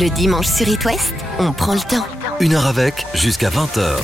Le dimanche sur It West, on prend le temps. Une heure avec, jusqu'à 20h.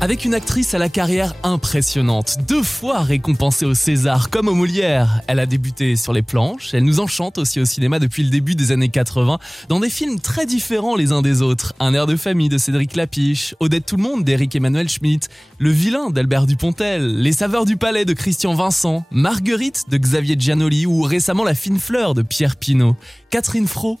Avec une actrice à la carrière impressionnante, deux fois récompensée au César comme au Molière. Elle a débuté sur les planches, elle nous enchante aussi au cinéma depuis le début des années 80, dans des films très différents les uns des autres. Un air de famille de Cédric Lapiche, Odette Tout le Monde d'Éric Emmanuel Schmitt, Le Vilain d'Albert Dupontel, Les Saveurs du Palais de Christian Vincent, Marguerite de Xavier Giannoli ou récemment La Fine Fleur de Pierre Pinault. Catherine Fro,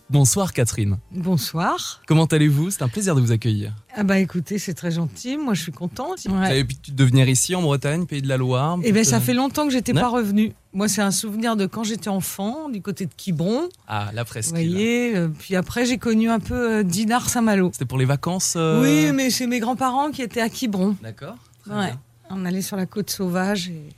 bonsoir Catherine. Bonsoir. Comment allez-vous? C'est un plaisir de vous accueillir. Ah bah écoutez, c'est très gentil. Moi, je suis contente. Vous avez l'habitude de venir ici en Bretagne, pays de la Loire Eh bien, ça fait longtemps que j'étais Ouais. pas revenue. Moi, c'est un souvenir de quand j'étais enfant, du côté de Quiberon. Ah, la Vous presqu'île. voyez. euh, Puis après, j'ai connu un peu euh, Dinard Saint-Malo. C'était pour les vacances euh, Oui, mais c'est mes grands-parents qui étaient à Quiberon. D'accord. Ouais. On allait sur la côte sauvage et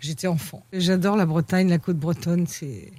j'étais enfant. J'adore la Bretagne, la côte bretonne, c'est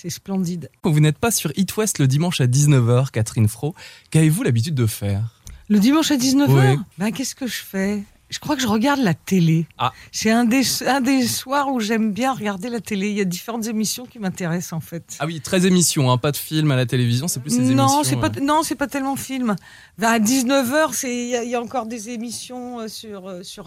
c'est splendide. Quand vous n'êtes pas sur It West le dimanche à 19h, Catherine Fro, qu'avez-vous l'habitude de faire Le dimanche à 19h, Oui. ben, qu'est-ce que je fais? Je crois que je regarde la télé. Ah. C'est un des, un des soirs où j'aime bien regarder la télé. Il y a différentes émissions qui m'intéressent en fait. Ah oui, 13 émissions, hein, pas de film à la télévision, c'est plus ces émissions. non, c'est pas euh. non, c'est pas tellement film. Ben, à 19h, c'est il y, a- il y a encore des émissions euh, sur euh, sur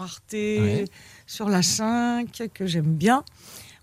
Arte, sur la 5 que j'aime bien.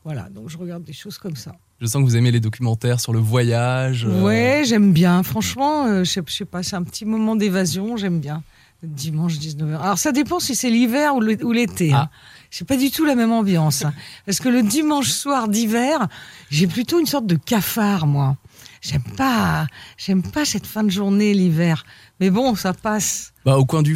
Voilà, donc je regarde des choses comme ça. Je sens que vous aimez les documentaires sur le voyage. euh, Ouais, j'aime bien. Franchement, euh, je sais- je sais pas, c'est un petit moment d'évasion, j'aime bien. Dimanche 19h. Alors ça dépend si c'est l'hiver ou l'été. Ah. hein. C'est pas du tout la même ambiance. hein. Parce que le dimanche soir d'hiver, j'ai plutôt une sorte de cafard, moi. J'aime pas, j'aime pas cette fin de journée l'hiver. Mais bon, ça passe. Bah, au coin du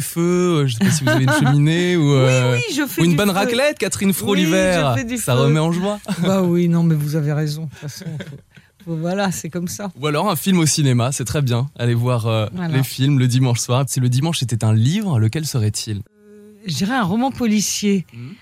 feu, euh, je sais pas si vous avez une cheminée ou, euh, Oui, je fais ou une bonne feu. raclette, Catherine Fro Oui, l'hiver. Ça feu. remet en joie. Bah oui, non, mais vous avez raison. De toute façon, faut- voilà, c'est comme ça. Ou alors un film au cinéma, c'est très bien. Allez voir euh, Voilà. les films le dimanche soir. Si le dimanche était un livre, lequel serait-il? Je dirais un roman policier. Mhm.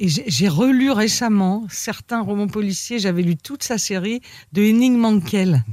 Et j'ai relu récemment certains romans policiers. J'avais lu toute sa série de Henning Mankell,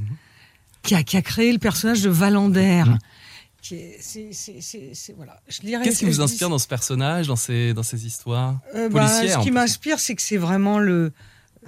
qui, a, qui a créé le personnage de Valander. Mhm. Voilà. Qu'est-ce qui vous inspire dans ce personnage, dans ces, dans ces histoires Euh, bah, policières, Ce qui m'inspire, c'est que c'est vraiment le,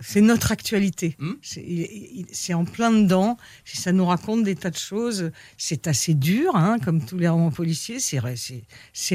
c'est notre actualité. Hmm. C'est en plein dedans. Ça nous raconte des tas de choses. C'est assez dur, hein, comme tous les romans policiers. C'est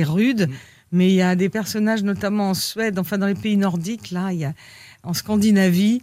rude, Hmm. Mais il y a des personnages, notamment en Suède, enfin dans les pays nordiques, là, il y a en Scandinavie.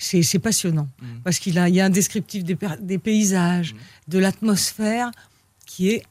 C'est c'est passionnant Hmm. parce qu'il y a un descriptif des, paysages, de l'atmosphère qui est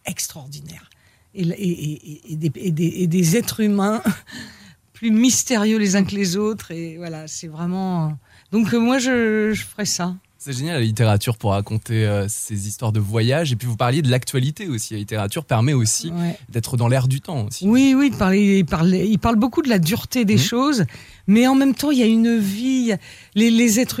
extraordinaire. Et, et- et- et des, et des- et des êtres humains plus mystérieux les uns que les autres. Et voilà, c'est vraiment. Donc moi, je, je ferais ça. C'est génial la littérature pour raconter euh, ces histoires de voyage. Et puis vous parliez de l'actualité aussi. La littérature permet aussi Ouais. d'être dans l'air du temps aussi. Oui, oui, de parler, il, parle, il parle beaucoup de la dureté des Mhm. choses, mais en même temps, il y a une vie. Les, les êtres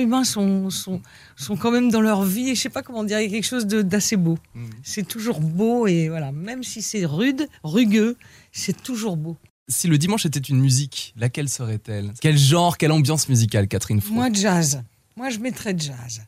humains sont, sont, sont quand même dans leur vie, et je sais pas comment dire, il y a quelque chose d'assez beau. Mhm. C'est toujours beau, et voilà, même si c'est rude, rugueux, c'est toujours beau. Si le dimanche était une musique, laquelle serait-elle? Quel genre, quelle ambiance musicale, Catherine Fro? Moi, jazz. Moi, je mettrais jazz.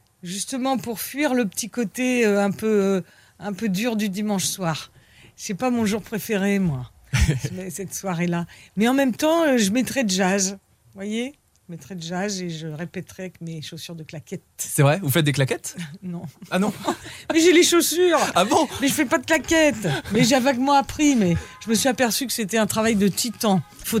Justement pour fuir le petit côté euh, un peu, euh, un peu dur du dimanche soir. C'est pas mon jour préféré, moi, ce- cette soirée-là. Mais en même temps, euh, je mettrais jazz. Vous voyez? Je mettrais jazz et je répéterais avec mes chaussures de claquettes. C'est vrai? Vous faites des claquettes? Non. Ah non? Mais j'ai les chaussures Ah bon? Mais je fais pas de claquettes Mais j'ai vaguement appris, mais je me suis aperçu que c'était un travail de titan. Il faut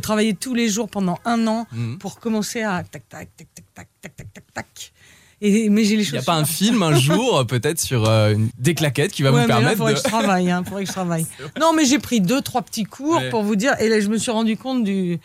travailler tous les jours pendant un an Mhm. pour commencer à tac tac tac tac tac tac tac tac tac. Et mais j'ai les Il chaussures. n'y a pas un film un jour, peut-être, sur euh, une- des claquettes qui va Ouais, vous permettre faudrait de. que je travaille, hein, que je travaille. Non, mais j'ai pris deux, trois petits cours Ouais. pour vous dire, et là, je me suis rendu compte du,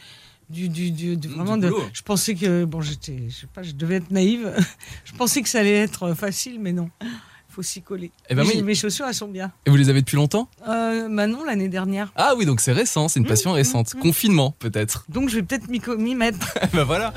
du, du, du- Mmh, vraiment du de. Je pensais que, bon, j'étais, je sais pas, je devais être naïve. je pensais que ça allait être facile, mais non. Il faut s'y coller. Eh ben oui. Mes chaussures, elles sont bien. Et vous les avez depuis longtemps? Euh, Manon, l'année dernière. Ah oui, donc c'est récent, c'est une passion mmh, récente. mmh. Confinement, peut-être. Donc, je vais peut-être m'y mettre. ben voilà.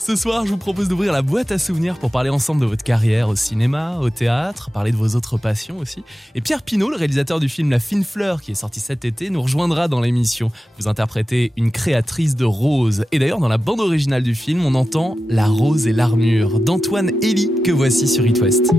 Ce soir, je vous propose d'ouvrir la boîte à souvenirs pour parler ensemble de votre carrière au cinéma, au théâtre, parler de vos autres passions aussi. Et Pierre Pinault, le réalisateur du film La Fine Fleur, qui est sorti cet été, nous rejoindra dans l'émission. Vous interprétez une créatrice de rose. Et d'ailleurs, dans la bande originale du film, on entend La rose et l'armure d'Antoine Elie, que voici sur It West.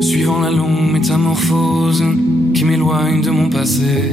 Suivant la longue métamorphose qui m'éloigne de mon passé,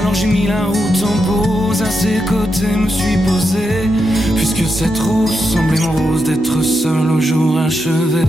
Alors j'ai mis la route en pause, à ses côtés me suis posé. Puisque cette rose semblait mon rose d'être seul au jour achevé.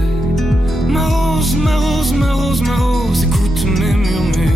Ma rose, ma rose, ma rose, ma rose, écoute mes murmures.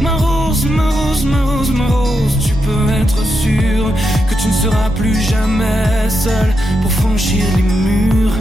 Ma rose, ma rose, ma rose, ma rose, peux être sûr que tu ne seras plus jamais seul pour franchir les murs.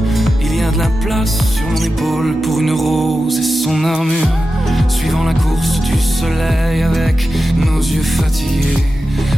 Il y a de la place sur mon épaule pour une rose et son armure. Suivant la course du soleil avec nos yeux fatigués,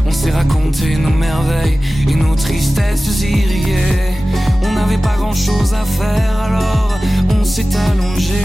on s'est raconté nos merveilles et nos tristesses irriguées. On n'avait pas grand chose à faire alors on s'est allongé.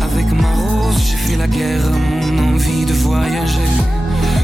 Avec ma rose, j'ai fait la guerre à mon envie de voyager.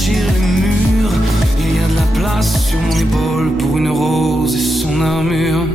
Franchir les murs. Il y a de la place sur mon épaule pour une rose et son armure.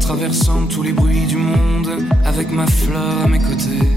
Traversant tous les bruits du monde avec ma fleur à mes côtés,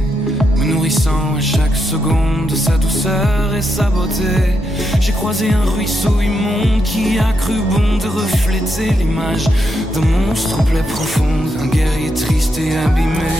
me nourrissant à chaque seconde de sa douceur et sa beauté. J'ai croisé un ruisseau immonde qui a cru bon de refléter l'image d'un monstre en plaie profonde, un guerrier triste et abîmé.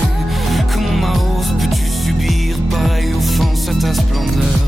Comment ma ta splendeur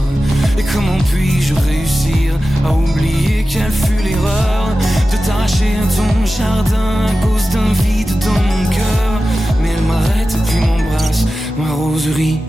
Et comment puis-je réussir à oublier quelle fut l'erreur de t'arracher à ton jardin à cause d'un vide dans mon cœur? Mais elle m'arrête puis m'embrasse, ma rose rit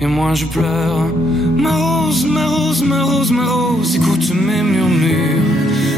et moi je pleure. Ma rose, ma rose, ma rose, ma rose, écoute mes murmures.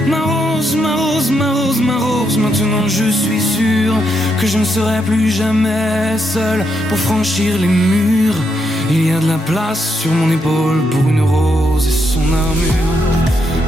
Ma rose, ma rose, ma rose, ma rose, maintenant je suis sûr que je ne serai plus jamais seul pour franchir les murs. Il y a de la place sur mon épaule pour une rose et son armure.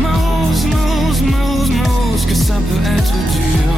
Ma rose, ma rose, ma rose, ma rose, que ça peut être dur.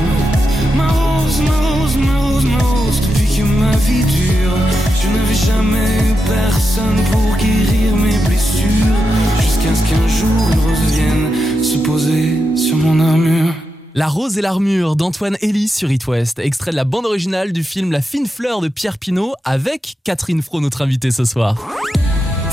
Ma rose, ma rose, ma rose, ma rose, depuis que ma vie dure, je n'avais jamais eu personne pour guérir mes blessures. Jusqu'à ce qu'un jour une rose vienne se poser sur mon armure. La rose et l'armure d'Antoine Elie sur It West, extrait de la bande originale du film La fine fleur de Pierre Pinault avec Catherine Fro, notre invitée ce soir.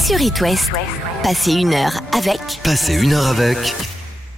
Sur It West, passez une heure avec Passez une heure avec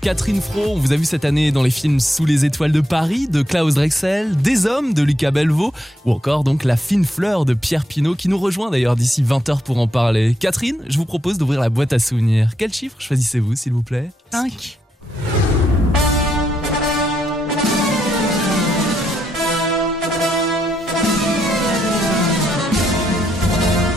Catherine Fro, on vous a vu cette année dans les films Sous les étoiles de Paris de Klaus Drexel, Des hommes de Lucas Belvaux ou encore donc La fine fleur de Pierre Pinault qui nous rejoint d'ailleurs d'ici 20h pour en parler. Catherine, je vous propose d'ouvrir la boîte à souvenirs. Quel chiffre choisissez-vous s'il vous plaît? 5.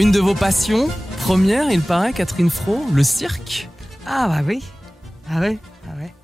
Une de vos passions Première, il paraît, Catherine Fro, le cirque Ah bah oui. Ah ouais, ah ouais.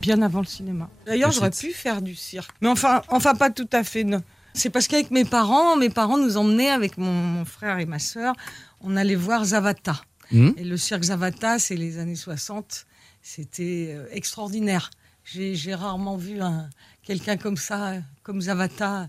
Bien avant le cinéma. D'ailleurs, Le j'aurais pu faire du cirque. Mais enfin, enfin pas tout à fait. non. C'est parce qu'avec mes parents, mes parents nous emmenaient avec mon, mon frère et ma sœur, on allait voir Zavata. Hmm Et le cirque Zavata, c'est les années 60. C'était euh, extraordinaire. J'ai rarement vu un- quelqu'un comme ça, comme Zavata.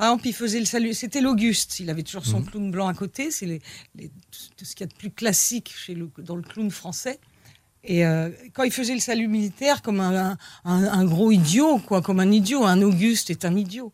Par exemple, il faisait le salut. C'était l'Auguste. Il avait toujours son clown blanc à côté. C'est les, les- tout ce qu'il y a de plus classique chez le, dans le clown français. Et euh, quand il faisait le salut militaire, comme un, un- un gros idiot, quoi, comme un idiot, un Auguste est un idiot.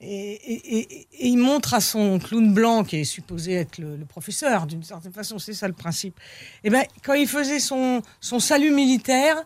Et, et- et- et il montre à son clown blanc, qui est supposé être le, le professeur, d'une certaine façon, c'est ça le principe. Et ben, quand il faisait son, son salut militaire,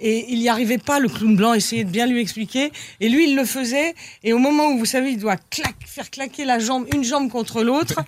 et il n'y arrivait pas, le clown blanc essayait de bien lui expliquer, et lui il le faisait, et au moment où vous savez, il doit clac, faire claquer la jambe, une jambe contre l'autre,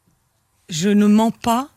je ne mens pas,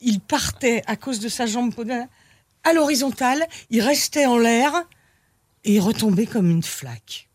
il partait à cause de sa jambe à l'horizontale, il restait en l'air, et il retombait comme une flaque.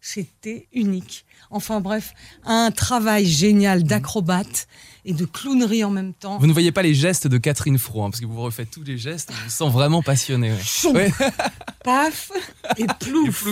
C'était unique. Enfin bref, un travail génial d'acrobate et de clownerie en même temps. Vous ne voyez pas les gestes de Catherine Fro, hein, parce que vous refaites tous les gestes, on vous sent vraiment passionné. ouais. Chou, Ouais. Paf et plouf.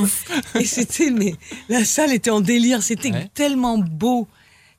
Et c'était, mais la salle était en délire. C'était Ouais. tellement beau,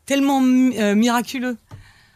tellement euh, miraculeux.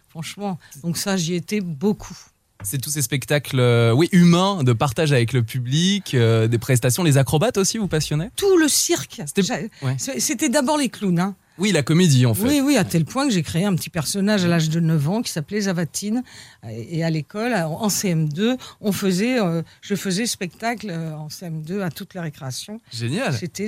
Franchement. Donc ça, j'y étais beaucoup. C'est tous ces spectacles, euh, oui, humains, de partage avec le public, euh, des prestations, les acrobates aussi, vous passionnaient Tout le cirque. C'était- J'a- ouais. C'était d'abord les clowns. Hein. Oui, la comédie en fait. Oui, oui, à tel point que j'ai créé un petit personnage à l'âge de 9 ans qui s'appelait Zavatine. Et à l'école, en CM2, on faisait, euh, je faisais spectacle euh, en CM2 à toutes les récréations. Génial. C'était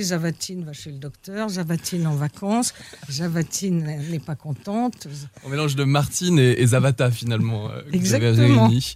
Zavatine va chez le docteur, Zavatine en vacances, Zavatine n'est pas contente. On mélange de Martine et, et Zavata finalement, euh, que vous avez Exactement. réunis.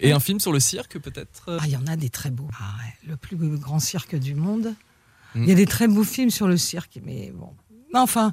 Et un film sur le cirque peut-être Ah, il y en a des très beaux. Ah ouais, le plus grand cirque du monde. Mm. Il y a des très beaux films sur le cirque, mais bon. Enfin,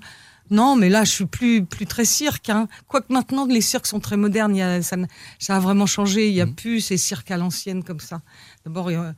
non, mais là, je suis plus, plus très cirque. Hein. Quoique maintenant, les cirques sont très modernes. Il y a, ça, ça a vraiment changé. Il n'y a Mm. plus ces cirques à l'ancienne comme ça. D'abord, il y a-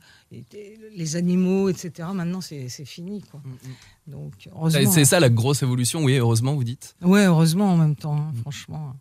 les animaux, etc. Maintenant, c'est fini. Quoi. Donc, heureusement. Mm, C'est ça la grosse évolution, oui, heureusement vous dites. Ouais, heureusement en même temps, hein, franchement.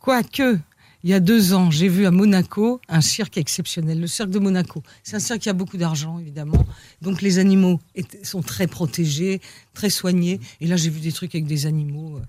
Quoique, il y a deux ans, j'ai vu à Monaco un cirque exceptionnel, le cirque de Monaco. C'est un cirque qui a beaucoup d'argent, évidemment. Donc les animaux sont très protégés, très soignés. Et là, j'ai vu des trucs avec des animaux euh,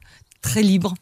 très libres.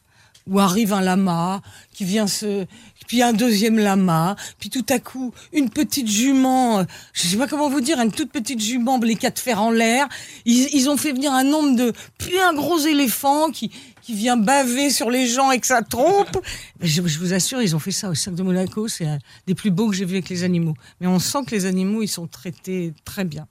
Où arrive un lama qui vient se, puis un deuxième lama, puis tout à coup une petite jument, euh, je sais pas comment vous dire, une toute petite jument, les quatre fers en l'air. Ils ont fait venir un nombre de, puis un gros éléphant qui qui vient baver sur les gens avec sa trompe. Mais Je, je vous assure, ils ont fait ça au cirque de Monaco. C'est un des plus beaux que j'ai vu avec les animaux. Mais on sent que les animaux, ils sont traités très bien.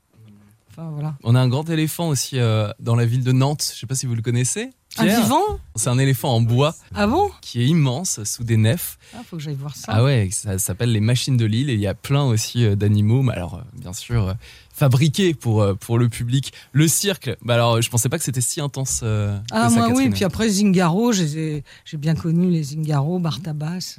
Enfin voilà. On a un grand éléphant aussi euh, dans la ville de Nantes, je sais pas si vous le connaissez. Un vivant C'est un éléphant en bois Ah bon qui est immense sous des nefs. Ah, faut que j'aille voir ça. Ah ouais, ça s'appelle les machines de Lille et il y a plein aussi euh, d'animaux, mais alors euh, bien sûr euh, fabriqués pour, pour le public. Le cirque, bah alors je pensais pas que c'était si intense. euh, que Ah, ça, moi oui, Catherine. puis après Zingaro, j'ai j'ai bien connu les Zingaro, Bartabas.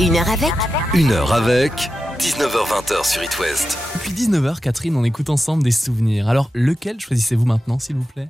Une heure avec Une heure avec 19h20 sur It West. Depuis 19h, Catherine, on écoute ensemble des souvenirs. Alors lequel choisissez-vous maintenant, s'il vous plaît?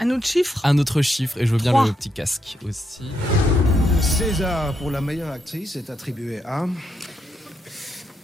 Un autre chiffre Un autre chiffre, et je veux bien le petit casque aussi. Le César pour la meilleure actrice est attribué à.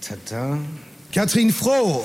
Tata. Catherine Fro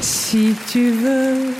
Si tu veux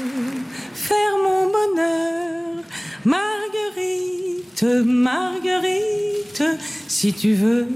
faire mon bonheur, Marguerite, Marguerite, si tu veux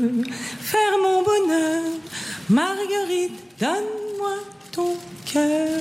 faire mon bonheur, Marguerite, donne-moi ton cœur.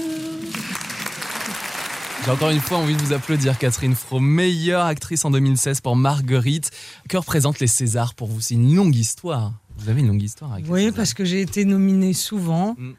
J'ai encore une fois envie de vous applaudir, Catherine Fro, meilleure actrice en 2016 pour Marguerite. Que représentent les Césars pour vous? C'est une longue histoire. Vous avez une longue histoire avec Oui, parce que j'ai été nominée souvent, Mm.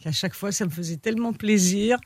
qu'à chaque fois, ça me faisait tellement plaisir,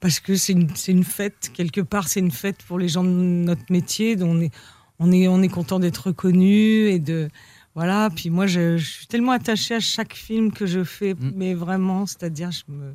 parce que c'est une, fête, quelque part, c'est une fête pour les gens de notre métier, dont on est, on est, on est content d'être reconnu et de. Voilà, puis moi, je, je suis tellement attachée à chaque film que je fais, Mm. mais vraiment, c'est-à-dire, je, me,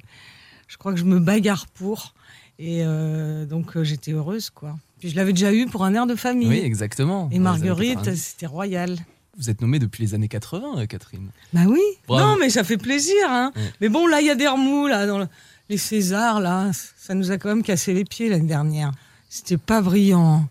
je crois que je me bagarre pour. Et euh, donc, euh, j'étais heureuse, quoi. Puis je l'avais déjà eu pour un air de famille. Oui, exactement. et Marguerite, 90. c'était royal. Vous êtes nommée depuis les années 80, euh, Catherine. Bah oui. Bravo. Non, mais ça fait plaisir. Hein. Ouais. Mais bon, là, il y a des remous, là, dans le- les Césars, là. Ça nous a quand même cassé les pieds l'année dernière. C'était pas brillant.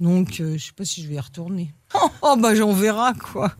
Donc, euh, je sais pas si je vais y retourner. Oh, oh, bah, j'en verra, quoi.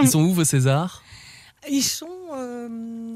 Ils sont où vos Césars? Ils sont, euh,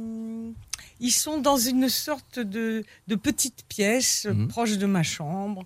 ils sont dans une sorte de, de petite pièce Mhm. proche de ma chambre,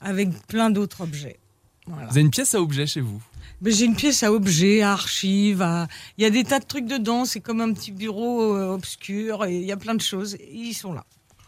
avec plein d'autres objets. Voilà. Vous avez une pièce à objet chez vous? Mais j'ai une pièce à objets, à archives, à- il y a des tas de trucs dedans, c'est comme un petit bureau euh, obscur, et il y a plein de choses, et ils sont là.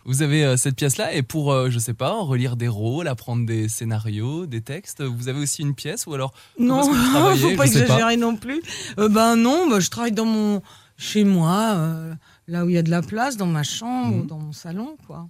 Vous avez euh, cette pièce-là et pour, euh, je sais pas, relire des rôles, apprendre des scénarios, des textes, vous avez aussi une pièce ou alors Non, faut pas Je exagérer non plus. Euh, ben non, ben, je travaille dans mon, chez moi, euh, là où il y a de la place, dans ma chambre Mhm. ou dans mon salon, quoi.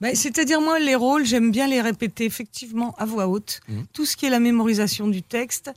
Ben, C'est-à-dire, moi, les rôles, j'aime bien les répéter effectivement à voix haute. Mhm. Tout ce qui est la mémorisation du texte,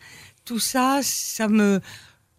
tout ça, ça me.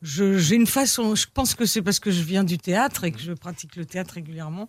J'ai une façon, je pense que c'est parce que je viens du théâtre et que je pratique le théâtre régulièrement.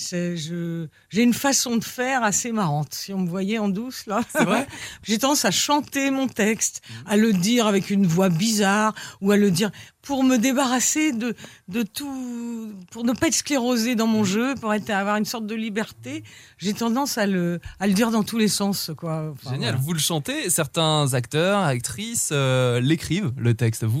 J'ai une façon de faire assez marrante. Si on me voyait en douce, là. C'est vrai J'ai tendance à chanter mon texte, à le dire avec une voix bizarre, ou à le dire pour me débarrasser de, de tout, pour ne pas être sclérosé dans mon jeu, pour être, avoir une sorte de liberté. J'ai tendance à le, à le dire dans tous les sens, quoi. Enfin, Génial, voilà. vous le chantez, certains acteurs, actrices euh, l'écrivent, le texte. Vous,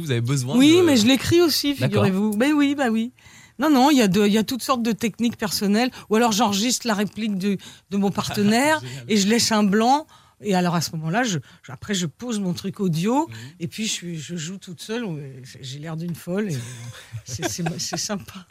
vous avez besoin Oui, de... mais je l'écris aussi, figurez-vous. Ben oui, bah oui. Non, non, il y, a de- y a toutes sortes de techniques personnelles. Ou alors j'enregistre la réplique de, de mon partenaire et je laisse un blanc. Et alors à ce moment-là, je, je- après je pose mon truc audio Mhm. et puis je, je joue toute seule. J'ai l'air d'une folle et c'est- sympa.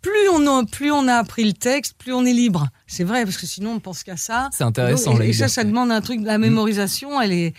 Plus on, a, plus on a appris le texte, plus on est libre. C'est vrai, parce que sinon on pense qu'à ça. C'est intéressant, Et, ça, ça demande un truc. La mémorisation, elle est.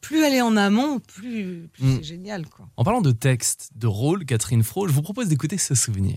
Plus elle est en amont, plus, plus Mm. c'est génial. Quoi. En parlant de texte, de rôle, Catherine Fro, je vous propose d'écouter ce souvenir.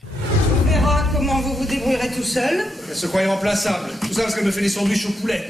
On verra comment vous vous débrouillerez tout seul. Elle se croyait remplaçable. Tout ça parce qu'elle me fait des sandwichs au poulet.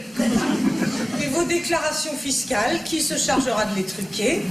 Et vos déclarations fiscales, qui se chargera de les truquer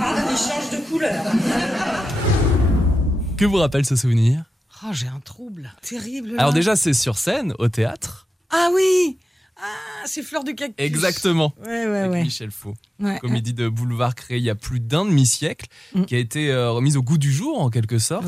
Ah, ils changent de couleur. Que vous rappelle ce souvenir? Oh, j'ai un trouble. Terrible. là. Alors déjà, c'est sur scène, au théâtre. Ah oui Ah, c'est Fleur du Cactus. Exactement. Ouais, ouais, Avec ouais. Michel Faux. Comédie de boulevard créée il y a plus d'un demi-siècle, Mm. qui a été euh, remise au goût du jour en quelque sorte.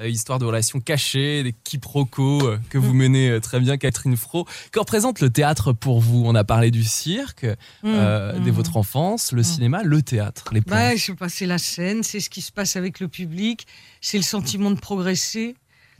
Euh, histoire de relations cachées, des quiproquos euh, que vous Mm. menez très bien, Catherine Fro. Que représente le théâtre pour vous? On a parlé du cirque, Mm, dès mm. votre enfance, le cinéma, le théâtre, les Bah, je sais pas, c'est la scène, c'est ce qui se passe avec le public, c'est le sentiment de progresser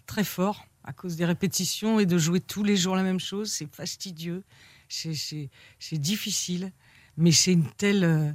très fort à cause des répétitions et de jouer tous les jours la même chose. C'est fastidieux, c'est- difficile, mais c'est une telle. euh,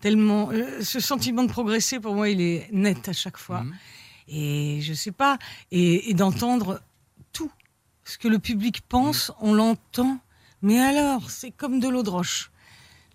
tellement. euh, ce sentiment de progresser, pour moi, il est net à chaque fois. Mhm. Et je sais pas, et, et d'entendre tout. Ce que le public pense, on l'entend. Mais alors, c'est comme de l'eau de roche.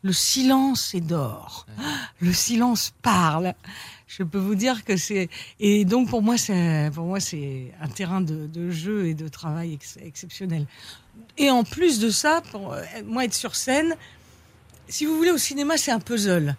Le silence est d'or. Le silence parle. Je peux vous dire que c'est et donc pour moi c'est un terrain de, jeu et de travail ex- exceptionnel. Et en plus de ça, pour euh, moi être sur scène, si vous voulez au cinéma c'est un puzzle.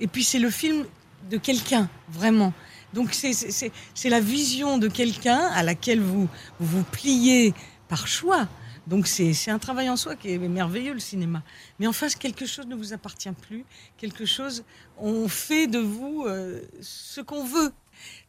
Et puis c'est le film de quelqu'un vraiment. Donc c'est la vision de quelqu'un à laquelle vous, vous pliez par choix. Donc c'est un travail en soi qui est merveilleux le cinéma. Mais en face quelque chose ne vous appartient plus, quelque chose on fait de vous euh, ce qu'on veut.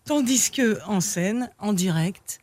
Tandis que en scène, en direct,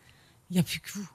il n'y a plus que vous.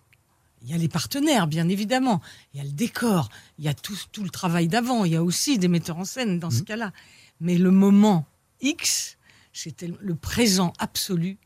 Il y a les partenaires, bien évidemment. Il y a le décor. Il y a tout, tout le travail d'avant. Il y a aussi des metteurs en scène dans ce cas-là. Mais le moment X, c'était le présent absolu.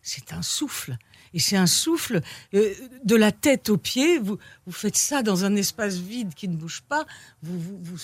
C'est un souffle. Et c'est un souffle euh, de la tête aux pieds. Vous, vous faites ça dans un espace vide qui ne bouge pas. Vous, vous, vous,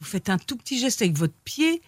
vous faites un tout petit geste avec votre pied.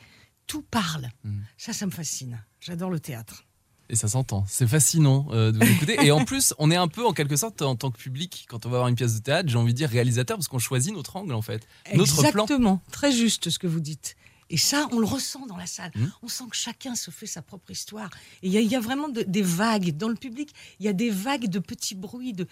Tout parle. Mhm. Ça, ça me fascine. J'adore le théâtre. Et ça s'entend. C'est fascinant euh, de vous écouter. Et en plus, on est un peu, en quelque sorte, en tant que public, quand on va voir une pièce de théâtre, j'ai envie de dire réalisateur, parce qu'on choisit notre angle, en fait. Notre plan. Exactement, très juste ce que vous dites. Et ça, on le ressent dans la salle. Mhm. On sent que chacun se fait sa propre histoire. Et il y, a- il y a vraiment de- des vagues dans le public. Il y a des vagues de petits bruits, de,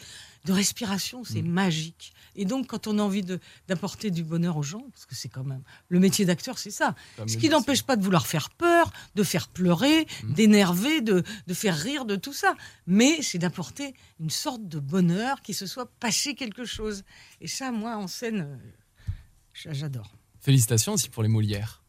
de respiration. C'est Mhm. magique. Et donc, quand on a envie d'apporter du bonheur aux gens, parce que c'est quand même le métier d'acteur, c'est ça. Ce qui n'empêche pas de vouloir faire peur, de faire pleurer, Mhm. d'énerver, de, de faire rire, de tout ça. Mais c'est d'apporter une sorte de bonheur, qu'il se soit passé quelque chose. Et ça, moi, en scène, euh, j'adore. Félicitations aussi pour les Molières.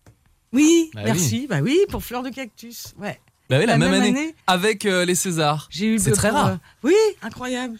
Oui, Bah merci. Bah oui, pour Fleur de Cactus. Ouais. Bah oui, la, La même, même année, année. avec euh, les Césars. J'ai eu C'est le- très pour, rare. euh, oui, incroyable.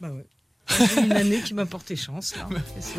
Bah ouais. Une année qui m'a porté chance. là.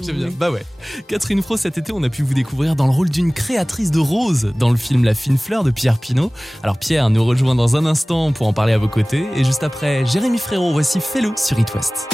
Bien. Bah ouais. Catherine Fro, cet été, on a pu vous découvrir dans le rôle d'une créatrice de roses dans le film La fine fleur de Pierre Pinault. Alors Pierre nous rejoint dans un instant pour en parler à vos côtés. Et juste après, Jérémy Frérot, voici Fellow sur It West.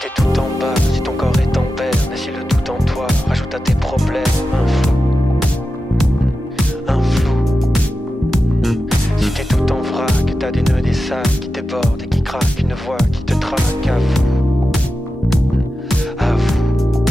T'es tout en qui débordent et qui craquent, une voix qui te traque. À vous, à vous.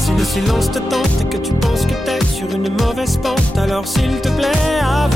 Si le silence te tente et que tu penses que t'es sur une mauvaise pente, alors s'il te plaît, à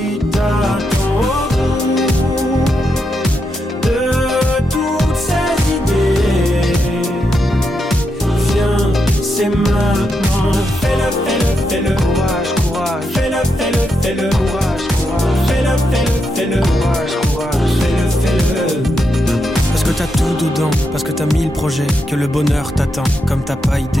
tout dedans, parce que t'as mille projets, que le bonheur t'attend, comme t'as pas idée.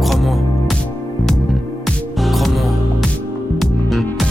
Crois-moi. Crois-moi.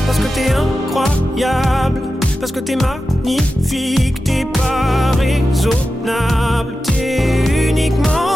Parce que t'es incroyable, parce que t'es magnifique, t'es pas raisonnable, t'es uniquement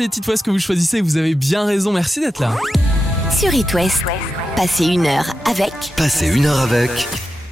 c'est Tite West que vous choisissez. Vous avez bien raison. Merci d'être là. Sur It West, passez une heure avec Passez une heure avec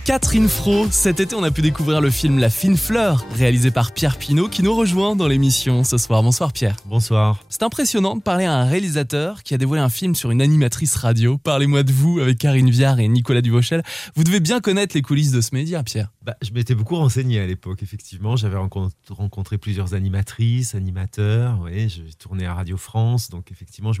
Catherine Fro. Cet été, on a pu découvrir le film La fine fleur, réalisé par Pierre Pinault, qui nous rejoint dans l'émission ce soir. Bonsoir Pierre. Bonsoir. C'est impressionnant de parler à un réalisateur qui a dévoilé un film sur une animatrice radio. Parlez-moi de vous avec Karine Viard et Nicolas Duvauchel. Vous devez bien connaître les coulisses de ce média, Pierre. Bah, je m'étais beaucoup renseigné à l'époque, effectivement. J'avais rencontré, plusieurs animatrices, animateurs. Ouais, je tournais à Radio France. Donc, effectivement, je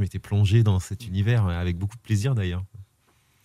m'étais plongé dans cet univers euh, avec beaucoup de plaisir d'ailleurs.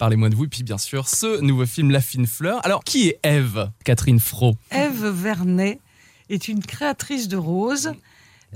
Parlez-moi de vous, et puis bien sûr, ce nouveau film La fine fleur. Alors, qui est Eve, Catherine Fro. Ève Vernet est une créatrice de roses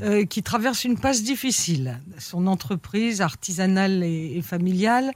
euh, qui traverse une passe difficile. Son entreprise artisanale et, familiale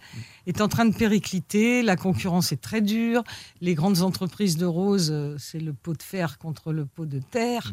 est en train de péricliter. La concurrence est très dure. Les grandes entreprises de roses, euh, c'est le pot de fer contre le pot de terre.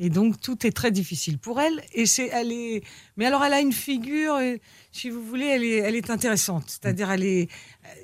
Et donc tout est très difficile pour elle. Et c'est, elle est, mais alors elle a une figure, euh, si vous voulez, elle est, elle est intéressante. C'est-à-dire elle est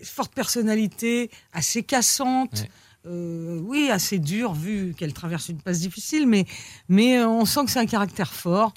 forte personnalité, assez cassante. Euh, oui, assez dure vu qu'elle traverse une passe difficile, mais, mais euh, on sent que c'est un caractère fort.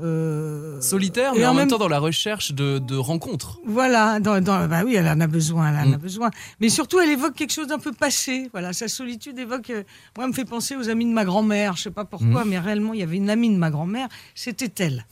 Euh, Solitaire, mais en même temps dans la recherche de, de rencontres. Voilà, dans, dans- bah oui, elle en a besoin, elle en Mm. a besoin. Mais surtout, elle évoque quelque chose d'un peu passé. Voilà, sa solitude évoque, euh, moi, elle me fait penser aux amis de ma grand-mère. Je sais pas pourquoi, Mm. mais réellement, il y avait une amie de ma grand-mère, c'était elle.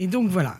Et donc voilà,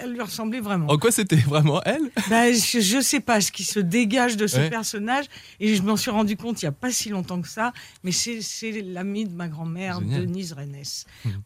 elle lui ressemblait vraiment. En quoi c'était vraiment elle? Bah, je, je sais pas ce qui se dégage de ce Ouais. personnage et je m'en suis rendu compte il y a pas si longtemps que ça, mais c'est l'amie de ma grand-mère. Denise Rennes.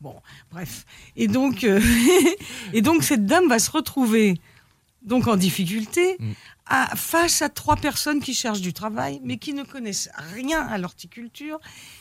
Bon, bref. Et donc, euh, et donc cette dame va se retrouver donc en difficulté Mm. à, face à trois personnes qui cherchent du travail, mais qui ne connaissent rien à l'horticulture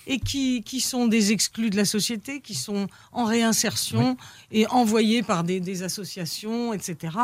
et qui, qui sont des exclus de la société, qui sont en réinsertion et envoyés par des, des associations, etc.,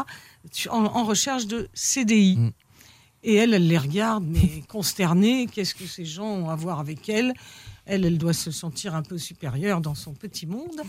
en, en recherche de CDI. Mm. Et elle, elle les regarde, mais consternée. Qu'est-ce que ces gens ont à voir avec elle? Elle, elle doit se sentir un peu supérieure dans son petit monde.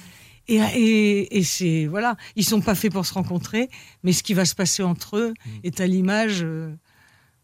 Et, et, et c'est voilà, ils sont pas faits pour se rencontrer, mais ce qui va se passer entre eux est à l'image euh,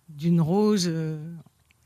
d'une rose euh,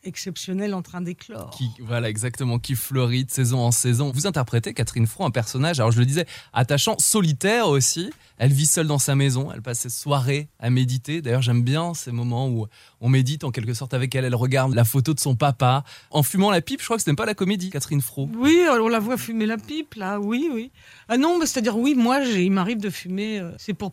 exceptionnelle en train d'éclore. qui, voilà, exactement, qui fleurit de saison en saison. Vous interprétez Catherine Fro, un personnage, alors je le disais, attachant, solitaire aussi. Elle vit seule dans sa maison, elle passe ses soirées à méditer. D'ailleurs, j'aime bien ces moments où on médite en quelque sorte avec elle. Elle regarde la photo de son papa en fumant la pipe. Je crois que ce n'est pas la comédie, Catherine Fro. Oui, on la voit fumer la pipe, là, oui, oui. Ah non, c'est-à-dire, oui, moi, j'ai- il m'arrive de fumer, euh, c'est pour,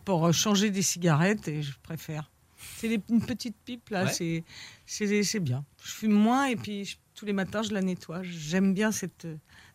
pour euh, changer des cigarettes et je préfère. C'est une petite pipe, là, Ouais. c'est bien. Je fume moins et puis je- tous les matins, je la nettoie. J'aime bien cette,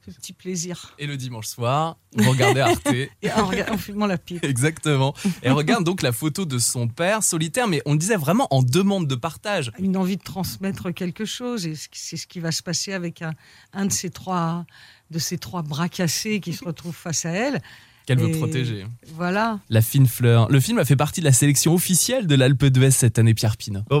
ce petit plaisir. Et le dimanche soir, vous regardez Arte. Et en, en fumant la pipe. Exactement. Et elle regarde donc la photo de son père solitaire, mais on le disait vraiment en demande de partage. Une envie de transmettre quelque chose, et c'est ce qui va se passer avec un, un de ces trois de ces trois bras cassés qui se retrouvent face à elle. Qu'elle veut protéger. Voilà. La fine fleur. Le film a fait partie de la sélection officielle de l'Alpe d'Huez cette année, Pierre Pinot. Oh,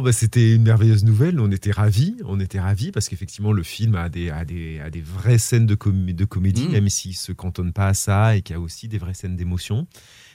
bah, c'était une merveilleuse nouvelle. On était ravis. On était ravis parce qu'effectivement, le film a des, a des, a des vraies scènes de, com- de comédie, Mm. même s'il se cantonne pas à ça et qu'il y a aussi des vraies scènes d'émotion.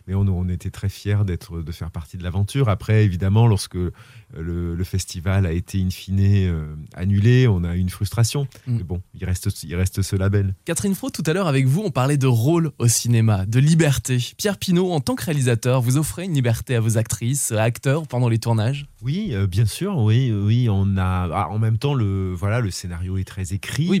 Mais on, on était très fiers d'être, de faire partie de l'aventure. Après, évidemment, lorsque euh, le, le festival a été in fine euh, annulé, on a eu une frustration. Mm. Mais bon, il reste, il reste ce label. Catherine Fro, tout à l'heure avec vous, on parlait de rôle au cinéma, de liberté. Pierre Pinot, en tant que réalisateur, vous offrez une liberté à vos actrices, acteurs pendant les tournages? Oui, euh, bien sûr, oui, oui, on a. ah, en même temps, le voilà, le scénario est très écrit. Oui,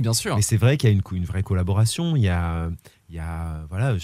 bien sûr. Mais c'est vrai qu'il y a une, une vraie collaboration. Il y a, il y a voilà,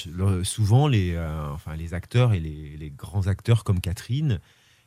souvent les, euh, enfin les acteurs et les, les grands acteurs comme Catherine,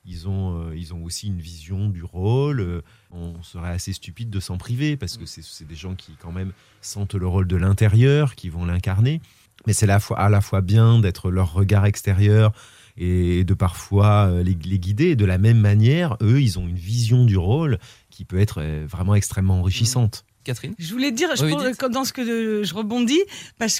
ils ont, euh, ils ont aussi une vision du rôle. Euh, On serait assez stupide de s'en priver parce que c'est c'est des gens qui quand même sentent le rôle de l'intérieur, qui vont l'incarner. Mais c'est la fois, à la fois bien d'être leur regard extérieur et de parfois les, les guider. De la même manière, eux, ils ont une vision du rôle qui peut être vraiment extrêmement enrichissante. Catherine Je voulais dire, je Oui, pense, dites. que dans ce que je rebondis, parce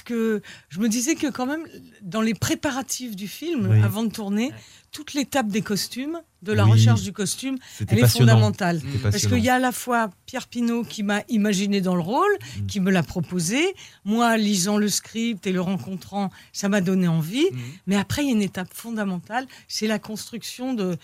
que je me disais que quand même, dans les préparatifs du film, Oui. avant de tourner, toute l'étape des costumes, de la Oui. recherche du costume, elle est fondamentale. C'était Parce qu'il y a à la fois Pierre Pinault qui m'a imaginé dans le rôle, Mm. qui me l'a proposé. Moi, lisant le script et le rencontrant, ça m'a donné envie. Mhm. Mais après, il y a une étape fondamentale, c'est la construction de,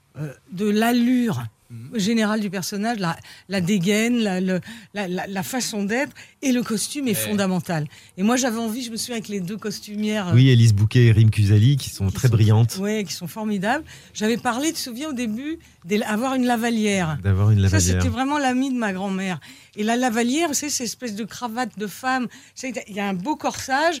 euh, de l'allure Mhm. générale du personnage, la, la dégaine, la, le- la, la- la façon d'être, et le costume est Ouais. fondamental. Et moi, j'avais envie, je me souviens avec les deux costumières. euh, Oui, Elise Bouquet et Rim Kuzali qui sont qui très sont- brillantes Ouais, qui sont formidables. J'avais parlé, tu te souviens au début, d'avoir une lavalière. d'avoir une Ça, lavalière. c'était vraiment l'ami de ma grand-mère. Et la lavalière, c'est cette espèce de cravate de femme. Il y a un beau corsage,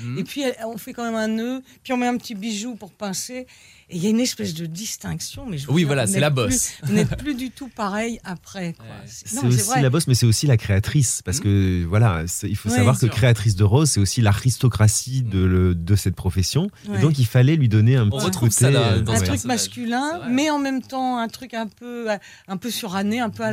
Mhm. et puis on fait quand même un nœud, puis on met un petit bijou pour pincer. Et il y a une espèce de distinction. Mais je vous Oui, voilà, vous c'est la n'êtes bosse. plus- Vous n'êtes plus du tout pareil après. quoi. C'est- aussi vrai. la bosse, mais c'est aussi la créatrice. Parce Mhm. que, voilà, il faut Ouais, savoir que sûr. créatrice de rose, c'est aussi l'aristocratie de, le- de cette profession. Ouais. Et donc, il fallait lui donner un On petit côté. ça dans- euh, dans un truc masculin, mais en même temps un truc un peu, un peu suranné, un peu à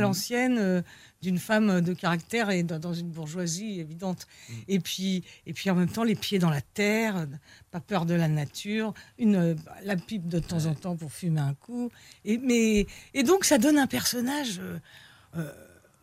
l'ancienne, euh, d'une femme de caractère et dans une bourgeoisie évidente. Et puis, et puis en même temps les pieds dans la terre, pas peur de la nature, une la pipe de temps en temps pour fumer un coup. Et mais et donc ça donne un personnage. euh, euh,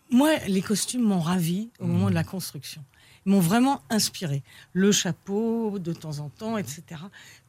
moi, les costumes m'ont ravi au moment de la construction. Ils m'ont vraiment inspiré. Le chapeau, de temps en temps, etc.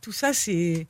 Tout ça, c'est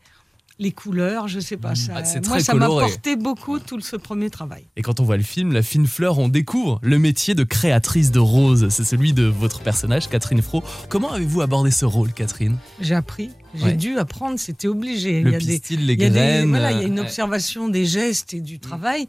les couleurs, je sais pas. Ça, Ah, moi, ça m'a porté beaucoup tout ce premier travail. Et quand on voit le film, La fine fleur, on découvre le métier de créatrice de roses. C'est celui de votre personnage, Catherine Fro. Comment avez-vous abordé ce rôle, Catherine? J'ai appris, j'ai Ouais. dû apprendre, c'était obligé. Le il y a des, les il y a des- graines. voilà, il y a une euh, observation des gestes et du travail.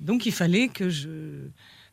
Donc il fallait que je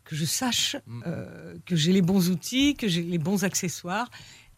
que je sache Mm. euh, que j'ai les bons outils, que j'ai les bons accessoires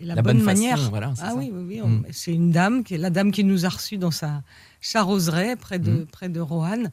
la, La bonne, bonne façon, manière. voilà, ah ça. oui, oui, Mm. c'est une dame qui la dame qui nous a reçus dans sa sa roseraie près de Mm. près de Roanne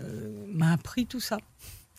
euh, m'a appris tout ça.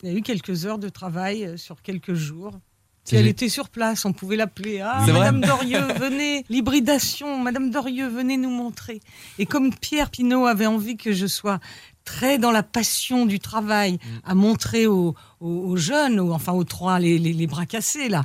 Il y a eu quelques heures de travail euh, sur quelques jours. Puis elle était sur place, on pouvait l'appeler. Ah, Madame Dorieux, venez, l'hybridation, Madame Dorieux, venez nous montrer. Et comme Pierre Pinault avait envie que je sois très dans la passion du travail, à montrer aux, aux- aux jeunes, aux- enfin aux trois, les, les- les bras cassés là,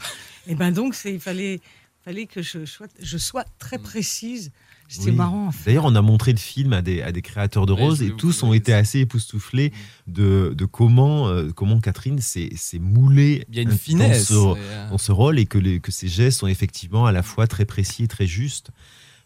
et ben donc il fallait, fallait que je sois, je sois très précise. C'était Oui. marrant. en fait. D'ailleurs, on a montré le film à des, à des créateurs de Ouais, roses et tous ont été assez époustouflés de, de comment, euh, comment Catherine s'est s'est moulée Il y a une dans finesse. ce, euh, dans ce rôle et que, les, que ses gestes sont effectivement à la fois très précis et très justes.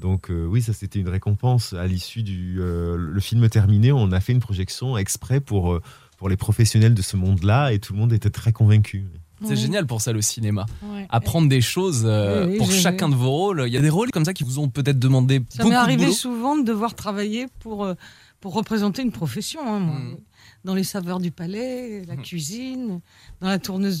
Donc euh, oui, ça c'était une récompense à l'issue du euh, le film terminé. On a fait une projection exprès pour pour les professionnels de ce monde-là et tout le monde était très convaincu. C'est Ouais. génial pour ça le cinéma. Ouais. Apprendre des choses euh, Oui, oui, pour chacun de vos rôles. Il y a des rôles comme ça qui vous ont peut-être demandé Ça beaucoup m'est arrivé souvent de devoir travailler pour, euh, pour représenter une profession. hein, moi. Mm. Dans les saveurs du palais, la Mm. cuisine, dans la tourneuse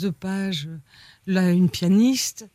de page, là, une pianiste,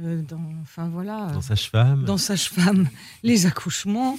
euh, dans, enfin voilà, Dans Sage-Femme. dans Sage-Femme, les accouchements.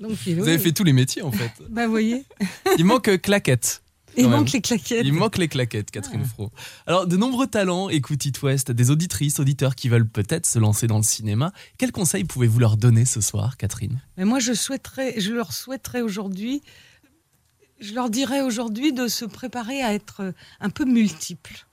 Donc, Vous avez fait tous les métiers en fait. Bah, voyez. Il manque claquette. Il manque les claquettes. Il manque les claquettes, Catherine Fro. Alors, de nombreux talents écoutent It West, des auditrices, auditeurs qui veulent peut-être se lancer dans le cinéma. Quels conseils pouvez-vous leur donner ce soir, Catherine? Mais moi, je souhaiterais, je leur souhaiterais aujourd'hui, je leur dirais aujourd'hui de se préparer à être euh, un peu multiples.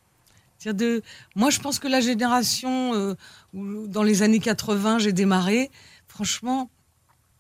De, moi, je pense que la génération euh, où dans les années 80 j'ai démarré, franchement,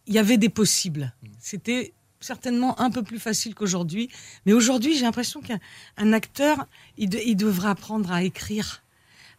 il y avait des possibles. C'était certainement un peu plus facile qu'aujourd'hui. Mais aujourd'hui, j'ai l'impression qu'un un acteur, il, de- il devrait apprendre à écrire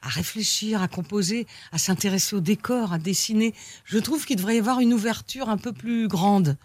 à réfléchir, à composer, à s'intéresser au décor, à dessiner. Je trouve qu'il devrait y avoir une ouverture un peu plus grande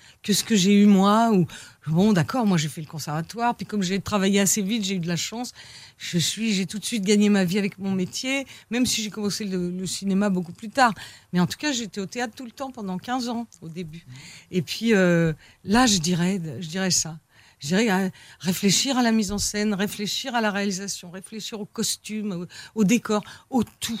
que ce que j'ai eu moi. Ou bon, d'accord, moi j'ai fait le conservatoire, puis comme j'ai travaillé assez vite, j'ai eu de la chance. Je suis, j'ai tout de suite gagné ma vie avec mon métier, même si j'ai commencé le, cinéma beaucoup plus tard. Mais en tout cas, j'étais au théâtre tout le temps pendant 15 ans au début. Et puis euh, là, je dirais, je dirais ça. Je dirais euh, réfléchir à la mise en scène, réfléchir à la réalisation, réfléchir au costume, au, au décor, au tout.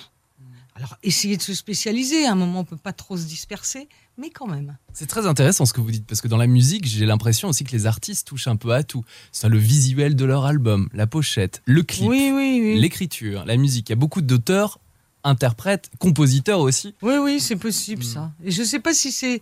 Alors, essayer de se spécialiser. À un moment, on peut pas trop se disperser, mais quand même. C'est très intéressant ce que vous dites, parce que dans la musique, j'ai l'impression aussi que les artistes touchent un peu à tout. Ça, le visuel de leur album, la pochette, le clip, Oui, oui, oui. l'écriture, la musique. Il y a beaucoup d'auteurs, interprètes, compositeurs aussi. Oui, oui, c'est possible ça. Et je sais pas si c'est.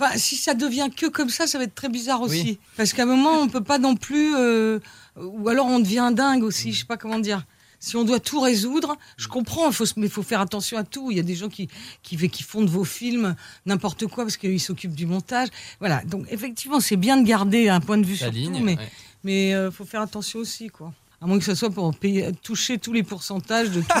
Enfin, si ça devient que comme ça, ça va être très bizarre aussi. Parce qu'à un moment, on peut pas non plus. euh, Ou alors on devient dingue aussi, je sais pas comment dire. Si on doit tout résoudre, je comprends, il faut, se- mais il faut faire attention à tout. Il y a des gens qui, qui, qui font de vos films n'importe quoi parce qu'ils s'occupent du montage. Voilà, donc effectivement, c'est bien de garder un point de vue sur ligne, tout, mais ouais. mais euh, faut faire attention aussi, quoi. À moins que ce soit pour payer, toucher tous les pourcentages de tous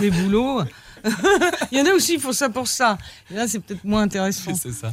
les boulots. Il y en a aussi, il faut ça pour ça. Et là, c'est peut-être moins intéressant. C'est ça.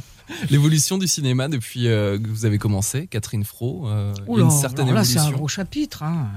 L'évolution du cinéma depuis euh, que vous avez commencé, Catherine Fro, euh, il une certaine alors là, c'est un gros chapitre. hein.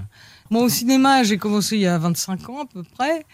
Moi, au cinéma, j'ai commencé il y a 25 ans à peu près.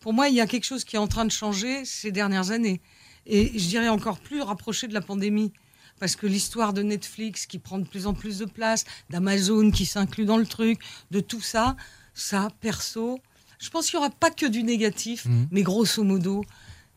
Pour moi, il y a quelque chose qui est en train de changer ces dernières années. Et je dirais encore plus rapproché de la pandémie. Parce que l'histoire de Netflix qui prend de plus en plus de place, d'Amazon qui s'inclut dans le truc, de tout ça, ça, perso, je pense qu'il n'y aura pas que du négatif, Mhm. mais grosso modo,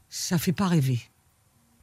ça fait pas rêver.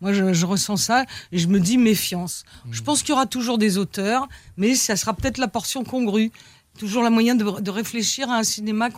Moi, je, je ressens ça et je me dis méfiance. Je pense qu'il y aura toujours des auteurs, mais ça sera peut-être la portion congrue. Toujours la moyen de, de réfléchir à un cinéma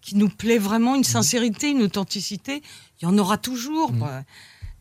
qui nous plaît vraiment, une sincérité, une authenticité. Il y en aura toujours. Mhm. quoi.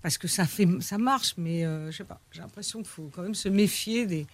Parce que ça, fait, ça marche, mais euh, je sais pas. J'ai l'impression qu'il faut quand même se méfier des,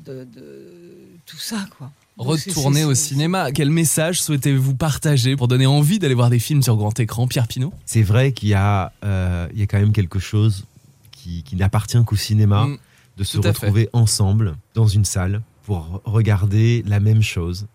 de, de tout ça. quoi. Retourner au cinéma, quel message souhaitez-vous partager pour donner envie d'aller voir des films sur grand écran Pierre Pinault? C'est vrai qu'il y, a, euh, il y a quand même quelque chose qui, qui n'appartient qu'au cinéma, Mm, de se fait. retrouver ensemble dans une salle pour regarder la même chose,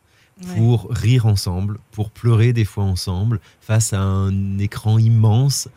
Ouais. pour rire ensemble, pour pleurer des fois ensemble face à un écran immense.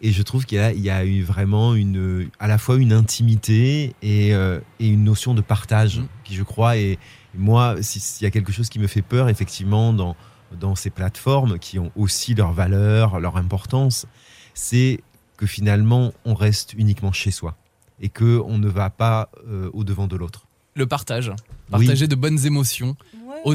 Et je trouve qu'il y a, il y a eu vraiment une, à la fois une intimité et, euh, et une notion de partage Mm. qui, je crois, est moi, si- s'il y a quelque chose qui me fait peur, effectivement, dans, dans ces plateformes qui ont aussi leur valeur, leur importance, c'est que finalement, on reste uniquement chez soi et que on ne va pas euh, au devant de l'autre. Le partage. Oui. Partager de bonnes émotions Ouais, au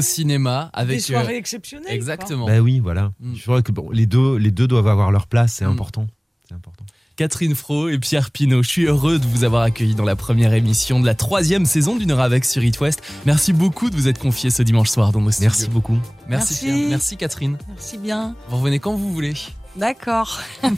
cinéma avec. des soirées euh, exceptionnelles. exactement. Ben oui, voilà. Mm. Je crois que bon, les, deux, les deux doivent avoir leur place, c'est Mm. important. C'est important. Catherine Fro et Pierre Pinault, je suis heureux de vous avoir accueilli dans la première émission de la troisième saison d'une heure avec sur It West. Merci beaucoup de vous être confié ce dimanche soir dans nos studios. Merci beaucoup. Merci, Merci. Pierre. Merci Catherine. Merci bien. Vous revenez quand vous voulez. D'accord.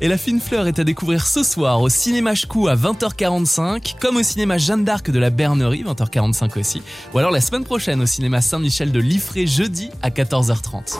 Et La Fine Fleur est à découvrir ce soir au cinéma Chkou à 20h45, comme au cinéma Jeanne d'Arc de la Bernerie, 20h45 aussi, ou alors la semaine prochaine au cinéma Saint-Michel de Liffré, jeudi à 14h30.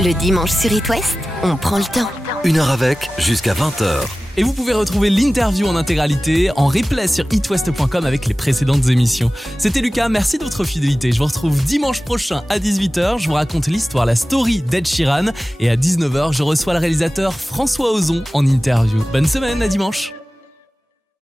Le dimanche sur It West, on prend le temps. Une heure avec, jusqu'à 20h. Et vous pouvez retrouver l'interview en intégralité en replay sur itwest.com avec les précédentes émissions. C'était Lucas, merci de votre fidélité. Je vous retrouve dimanche prochain à 18h. Je vous raconte l'histoire, la story d'Ed Sheeran. Et à 19h, je reçois le réalisateur François Ozon en interview. Bonne semaine, à dimanche.